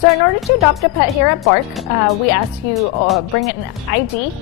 So in order to adopt a pet here at BARC, uh, we ask you uh, bring it an ID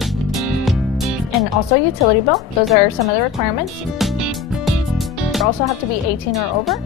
and also a utility bill. Those are some of the requirements. You also have to be 18 or over.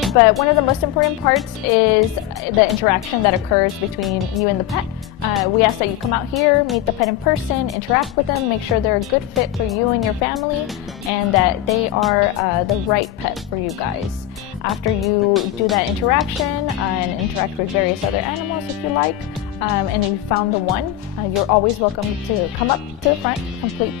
But one of the most important parts is the interaction that occurs between you and the pet. Uh, we ask that you come out here, meet the pet in person, interact with them, make sure they're a good fit for you and your family, and that they are uh, the right pet for you guys. After you do that interaction uh, and interact with various other animals if you like, um, and you found the one, uh, you're always welcome to come up to the front, complete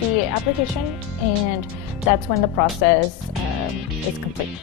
the application, and that's when the process um, is complete.